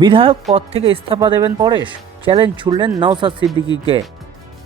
বিধায়ক পদ থেকে ইস্তফা দেবেন পরেশ। চ্যালেঞ্জ ছুড়লেন নওসাদ সিদ্দিকিকে।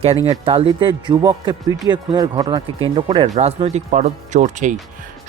ক্যানিংয়ের তালদিতে যুবককে পিটিয়ে খুনের ঘটনাকে কেন্দ্র করে রাজনৈতিক পারদ চড়ছেই।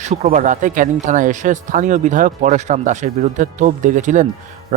শুক্রবার রাতে ক্যানিং থানায় এসে স্থানীয় বিধায়ক পরেশরাম দাসের বিরুদ্ধে তোপ দেখেছিলেন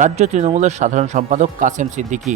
রাজ্য তৃণমূলের সাধারণ সম্পাদক কাসেম সিদ্দিকী।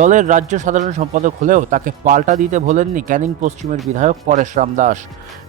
দলের রাজ্য সাধারণ সম্পাদক হলেও তাকে পাল্টা দিতে ভোলেননি ক্যানিং পশ্চিমের বিধায়ক পরেশরাম দাস।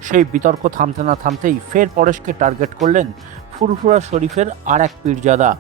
সেই বিতর্ক থামতে না থামতেই ফের পরেশকে টার্গেট করলেন ফুরফুরা শরীফের আর এক পীরজাদা।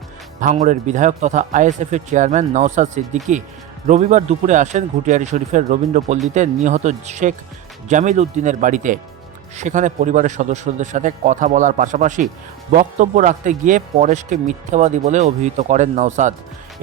ভাঙড়ের বিধায়ক তথা আইএসএফের চেয়ারম্যান নওসাদ সিদ্দিকী রবিবার দুপুরে আসেন ঘুটিয়ারি শরীফের রবীন্দ্রপল্লীতে নিহত শেখ জামিল উদ্দিনের বাড়িতে। সেখানে পরিবারের সদস্যদের সাথে কথা বলার পাশাপাশি বক্তব্য রাখতে গিয়ে পরেশকে মিথ্যাবাদী বলে অভিহিত করেন নওসাদ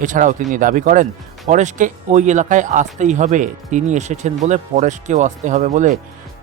এছাড়াও তিনি দাবি করেন, পরেশকে ওই এলাকায় আসতেই হবে, তিনি এসেছেন বলে পরেশকেও আসতে হবে বলে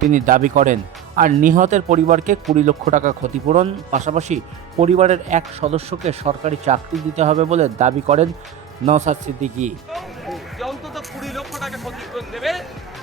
তিনি দাবি করেন। আর নিহতের পরিবারকে কুড়ি লক্ষ টাকা ক্ষতিপূরণ। পাশাপাশি পরিবারের এক সদস্যকে সরকারি চাকরি দিতে হবে বলে দাবি করেন নওসাদ সিদ্দিকী। অন্তত কুড়ি লক্ষ টাকা ক্ষতিপূরণ দেবে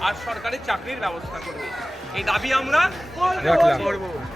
আর সরকারি চাকরির ব্যবস্থা করবে। এই দাবি আমরা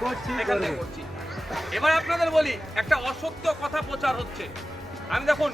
করছি। এখান থেকে করছি। এবার আপনাদের বলি একটা অসত্য কথা প্রচার হচ্ছে। আমি দেখুন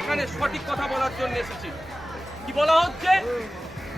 এখানে সঠিক কথা বলার জন্য এসেছি। কি বলা হচ্ছে?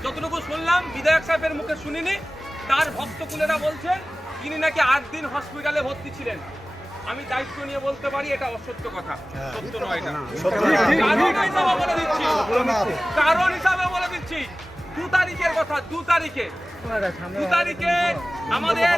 যতটুকু শুনলাম বিধায়ক সাহেবের মুখে শুনিনি। তার ভক্তকুলেরা বলছেন তিনি নাকি আট দিন হসপিটালে ভর্তি ছিলেন। আমি দায়িত্ব নিয়ে বলতে পারি এটা অসত্য কথা। সত্য নয় এটা হিসাবে বলে দিচ্ছি। কারণ হিসাবে বলে দিচ্ছি। দু তারিখের কথা দু তারিখে। দু তারিখে আমাদের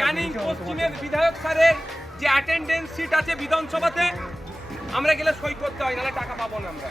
ক্যানিং পশ্চিমের বিধায়ক স্যারের যে অ্যাটেন্ডেন্স সিট আছে বিধানসভাতে আমরা গেলে সই করতে হয় নাহলে টাকা পাবো না আমরা।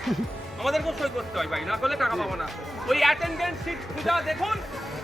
আমাদেরকেও সই করতে হয় ভাই না করলে টাকা পাবো না। ওই অ্যাটেন্ডেন্স সিট খুঁজা দেখুন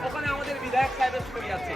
ওখানে আমাদের বিধায়ক সাহেবের ছবি আছে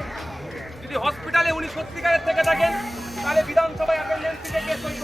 যদি হসপিটালে উনি সত্যিকারের থেকে থাকেন, তাহলে বিধানসভায় অ্যাটেন্ডেন্স সিটে কে সই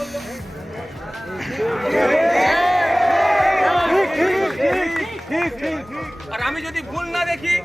আর আমি যদি ভুল না দেখি,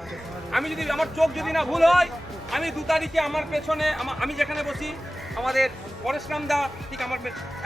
আমি যদি আমার চোখ যদি না ভুল হয়, আমি দু তারিখে আমার পেছনে আমি যেখানে বসি, আমাদের পরেশরাম দা ঠিক আমার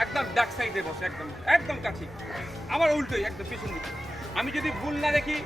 একদম ব্যাক সাইডে বসে, একদম একদম কাছে। আমার উল্টোই, একদম পেছন দিকে। আমি যদি ভুল না দেখি,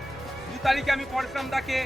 দু তারিখে আমি পরেশরাম দাকে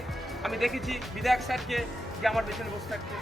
আমি দেখেছি বিধায়ক স্যারকে যে আমার পেছনে বসে থাকছে।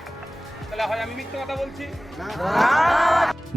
তাহলে হয় আমি মিথ্যে কথা বলছি?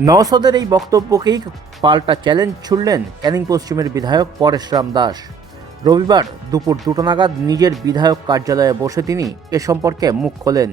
নওসাদের এই বক্তব্যকেই পাল্টা চ্যালেঞ্জ ছুড়লেন ক্যানিং পশ্চিমের বিধায়ক পরেশরাম দাস। রবিবার দুপুর দুটো নাগাদ নিজের বিধায়ক কার্যালয়ে বসে তিনি এ সম্পর্কে মুখ খোলেন।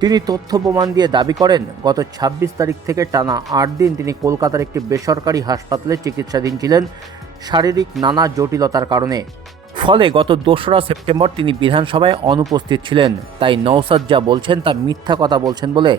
তিনি তথ্য প্রমাণ দিয়ে দাবি করেন, গত ২৬ তারিখ থেকে টানা আট দিন তিনি কলকাতার একটি বেসরকারি হাসপাতালে চিকিৎসাধীন ছিলেন শারীরিক নানা জটিলতার কারণে। ফলে গত দোসরা সেপ্টেম্বর তিনি বিধানসভায় অনুপস্থিত ছিলেন। তাই নওসাদ যা বলছেন তা মিথ্যা কথা বলছেন বলে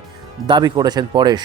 দাবি করেছেন পরেশ।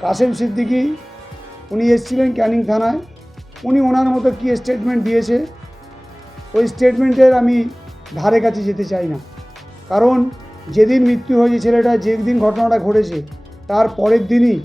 কাসেম সিদ্দিকী, উনি এসেছিলেন ক্যানিং থানায়। উনি ওনার মতো কী স্টেটমেন্ট দিয়েছে? ওই স্টেটমেন্টের আমি ধারে কাছে যেতে চাই না। কারণ যেদিন মৃত্যু হয়েছে ছেলেটা, যেদিন ঘটনাটা ঘটেছে, তার পরের দিনই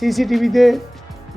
সিসিটিভিতে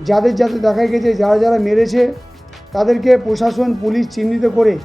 যাদের যাদের দেখা গেছে, যারা যারা মেরেছে, তাদেরকে প্রশাসন, পুলিশ চিহ্নিত করে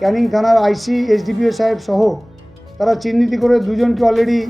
ক্যানিং থানার আইসি, এসডিপিও সাহেব সহ তারা চিহ্নিত করে দুজনকে অলরেডি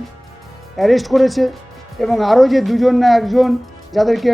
অ্যারেস্ট করেছে এবং আরও যে দুজন না একজন যাদেরকে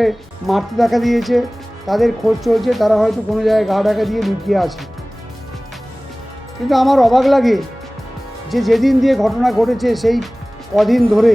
মারতে দেখা দিয়েছে, তাদের খোঁজ চলছে, তারা হয়তো কোনো জায়গায় গা ঢাকা দিয়ে লুকিয়ে আছে। কিন্তু আমার অবাক লাগে যে যেদিন দিয়ে ঘটনা ঘটেছে সেই কদিন ধরে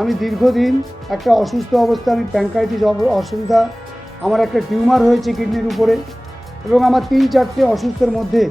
আমি দীর্ঘদিন একটা অসুস্থ অবস্থা আমি প্যাঙ্কাইটিস অসুবিধা, আমার একটা টিউমার হয়েছে কিডনির উপরে এবং আমার তিন চারটে অসুস্থের মধ্যে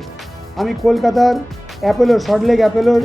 আমি কলকাতার অ্যাপোলো সল্টলেক অ্যাপোলোর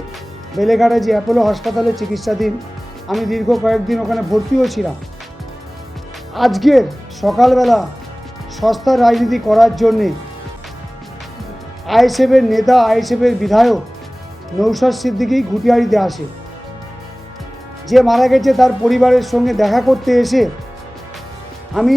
বেলেঘাটে যে অ্যাপোলো হাসপাতালে চিকিৎসাধীন, আমি দীর্ঘ কয়েকদিন ওখানে ভর্তিও ছিলাম। আজকের সকালবেলা সস্তার রাজনীতি করার জন্যে আইএসএফের নেতা, আইএসএফের বিধায়ক নৌসাদ সিদ্দিকী ঘুটিয়ারিতে আসে। যে মারা গেছে তার পরিবারের সঙ্গে দেখা করতে এসে আমি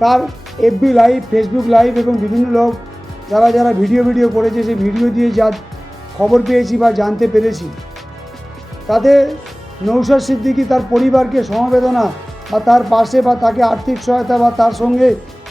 তার এফবি লাইভ ফেসবুক লাইভ এবং বিভিন্ন লোক যারা যারা ভিডিও ভিডিও করেছে, সেই ভিডিও দিয়ে যা খবর পেয়েছি বা জানতে পেরেছি, তাতে নৌসাদ সিদ্দিকী তার পরিবারকে সমবেদনা বা তার পাশে বা তাকে আর্থিক সহায়তা বা তার সঙ্গে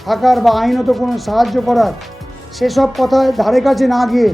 থাকার বা আইনত কোনো সাহায্য করার, সেসব কথায় ধারে কাছে না গিয়ে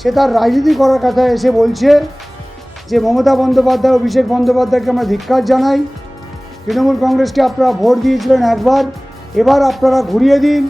সে তার রাজনীতি করার কথা এসে বলছে যে, মমতা বন্দ্যোপাধ্যায়, অভিষেক বন্দ্যোপাধ্যায়কে আমরা ধিক্কার জানাই। তৃণমূল কংগ্রেসকে আপনারা ভোট দিয়েছিলেন একবার, এবার আপনারা ঘুরিয়ে দিন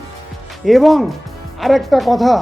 এবং আরেকটা কথা,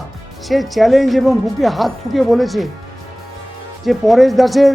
সে চ্যালেঞ্জ এবং বুকে হাত ঠুকে বলেছে যে পরেশ দাসের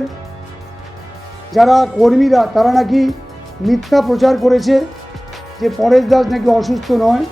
যারা কর্মীরা, তারা নাকি মিথ্যা প্রচার করেছে যে পরেশ দাস নাকি অসুস্থ নয়,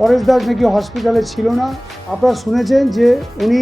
পরেশ দাস নাকি হসপিটালে ছিল না। আপনারা শুনেছেন যে উনি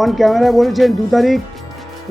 অন ক্যামেরায় বলেছেন, দু তারিখ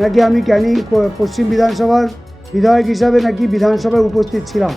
নাকি আমি ক্যানিং পশ্চিম বিধানসভার বিধায়ক হিসাবে নাকি বিধানসভায় উপস্থিত ছিলাম।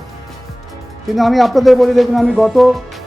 কিন্তু আমি আপনাদের বলি, দেখুন, আমি গত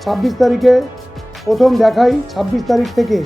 ছাব্বিশ তারিখে প্রথম দেখাই ছাব্বিশ তারিখ থেকে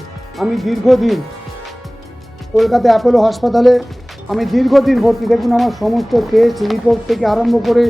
আমি দীর্ঘদিন কলকাতা অ্যাপোলো হাসপাতালে, আমি দীর্ঘদিন ভর্তি। দেখুন আমার সমস্ত টেস্ট রিপোর্ট থেকে আরম্ভ করে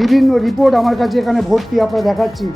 বিভিন্ন রিপোর্ট আমার কাছে এখানে ভর্তি আপনারা দেখাচ্ছি,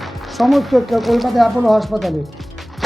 সমস্ত কলকাতা অ্যাপোলো হাসপাতালে।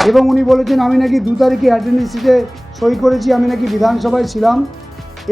এবং উনি বলেছেন, আমি নাকি দু তারিখে অ্যাটেন্ডেন্স শিটে সই করেছি, আমি নাকি বিধানসভায় ছিলাম।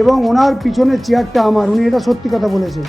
এবং ওনার পিছনের চেয়ারটা আমার, উনি এটা সত্যি কথা বলেছেন।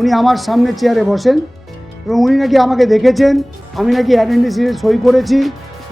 উনি আমার সামনে চেয়ারে বসেন। এবং উনি নাকি আমাকে দেখেছেন, আমি নাকি অ্যাটেন্ডেন্স সই করেছি,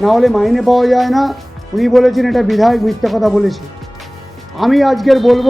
না হলে মাইনে পাওয়া যায় না। উনি বলেছেন এটা বিধায়ক মিথ্যা কথা বলেছে। আমি আজকের বলব,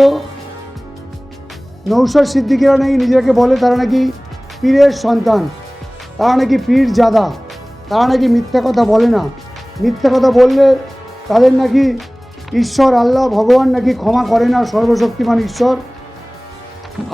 নৌসর সিদ্দিকিরা নাকি নিজেকে বলে তারা নাকি পীরের সন্তান, তারা নাকি পীর জাদা, তারা নাকি মিথ্যা কথা বলে না। মিথ্যা কথা বললে তাদের নাকি ঈশ্বর, আল্লাহ, ভগবান নাকি ক্ষমা করে না, সর্বশক্তিমান ঈশ্বর।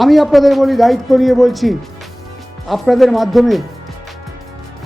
আমি আপনাদের বলি, দায়িত্ব নিয়ে বলছি আপনাদের মাধ্যমে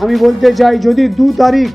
আমি বলতে চাই, যদি দু তারিখ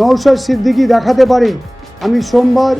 নৌসর সিদ্দিকি দেখাতে পারে, আমি সোমবার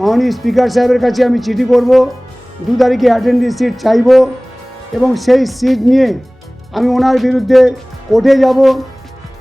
মাননীয় স্পিকার সাহেবের কাছে আমি চিঠি করব, দু তারিখে অ্যাটেন্ডেন্স সিট চাইব এবং সেই সিট নিয়ে আমি ওনার বিরুদ্ধে কোর্টে যাব।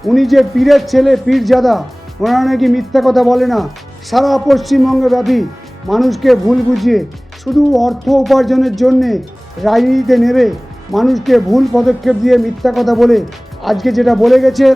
উনি যে পীরের ছেলে পীর জাদা ওনারা নাকি মিথ্যা কথা বলে না। সারা পশ্চিমবঙ্গব্যাপী মানুষকে ভুল বুঝিয়ে শুধু অর্থ উপার্জনের জন্যে রাজনীতিতে নেবে। মানুষকে ভুল পদক্ষেপ দিয়ে মিথ্যা কথা বলে আজকে যেটা বলে গেছে,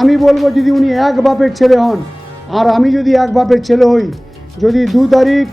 আমি বলব যদি উনি এক বাপের ছেলে হন, আর আমি যদি এক বাপের ছেলে হই, যদি দু তারিখ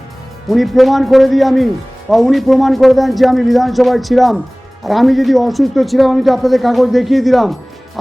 উনি প্রমাণ করে দিই আমি, বা উনি প্রমাণ করে দেন যে আমি বিধানসভায় ছিলাম, আর আমি যদি অসুস্থ ছিলাম, আমি তো আপনাদের কাগজ দেখিয়ে দিলাম,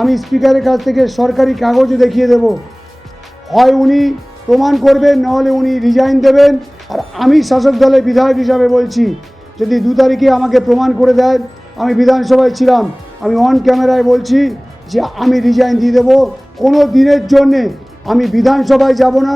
আমি স্পিকারের কাছ থেকে সরকারি কাগজও দেখিয়ে দেব। হয় উনি প্রমাণ করবেন নাহলে উনি রিজাইন দেবেন, আর আমি শাসক দলের বিধায়ক হিসাবে বলছি যদি দু তারিখে আমাকে প্রমাণ করে দেয় আমি বিধানসভায় ছিলাম, আমি অন ক্যামেরায় বলছি যে আমি রিজাইন দিয়ে দেবো। কোনো দিনের জন্যে আমি বিধানসভায় যাব না,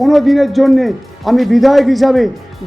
কোনো দিনের জন্যে আমি বিধায়ক হিসাবে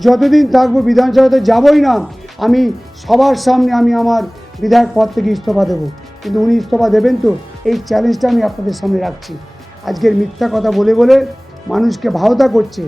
যতদিন থাকব বিধানসভাতে যাবই না, আমি সবার সামনে আমি আমার বিধায়ক পদ থেকে ইস্তফা দেবো। কিন্তু উনি ইস্তফা দেবেন তো, এই চ্যালেঞ্জটা আমি আপনাদের সামনে রাখছি। আজকের মিথ্যা কথা বলে বলে মানুষকে ভাওতা করছে।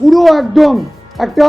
পুরো একদম একটা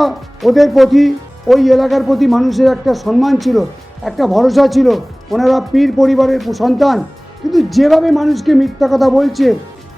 ওদের প্রতি ওই এলাকার প্রতি মানুষের একটা সম্মান ছিল, একটা ভরসা ছিল, ওনারা পীর পরিবারের সন্তান। কিন্তু যেভাবে মানুষকে মিথ্যা কথা বলছে,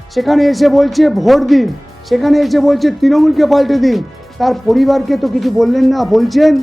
সেখানে এসে বলছে ভোট দিন, সেখানে এসে বলছে তৃণমূলকে পাল্টে দিন, তার পরিবারকে তো কিছু বললেন না, বলছেন?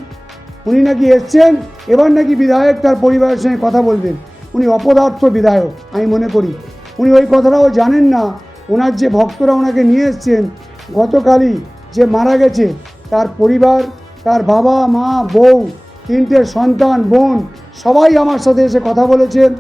উনি নাকি এসছেন? এবার নাকি বিধায়ক তার পরিবারের সঙ্গে কথা বলবেন। উনি অপদার্থ বিধায়ক, আমি মনে করি। উনি ওই কথাটাও জানেন না, ওনার যে ভক্তরা ওনাকে নিয়ে এসছেন, গতকালই যে মারা গেছে, তার পরিবার তার বাবা, মা, বউ, তিনটে সন্তান, বোন, সবাই আমার সাথে এসে কথা বলেছেন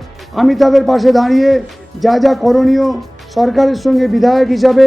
আমি তাদের পাশে দাঁড়িয়ে যা যা করণীয় সরকারের সঙ্গে বিধায়ক হিসাবে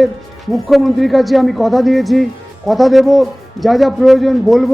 মুখ্যমন্ত্রীর কাছে আমি কথা দিয়েছি, কথা দেব, যা যা প্রয়োজন বলব।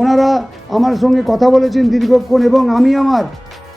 ওনারা আমার সঙ্গে কথা বলেছেন দীর্ঘক্ষণ এবং আমি আমার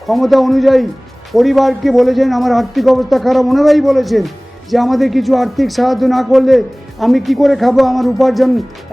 ক্ষমতা অনুযায়ী পরিবারকে বলেছেন, আমার আর্থিক অবস্থা খারাপ, ওনারাই বলেছেন যে আমাদের কিছু আর্থিক সাহায্য না করলে আমি কি করে খাব? আমার উপার্জন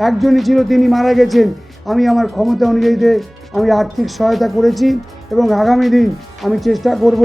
একজনই ছিল, তিনি মারা গেছেন। আমি আমার ক্ষমতা অনুযায়ীতে আমি আর্থিক সহায়তা করেছি এবং আগামী দিন আমি চেষ্টা করব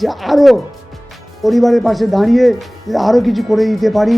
যে আরও পরিবারের পাশে দাঁড়িয়ে আরও কিছু করে দিতে পারি।